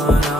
someone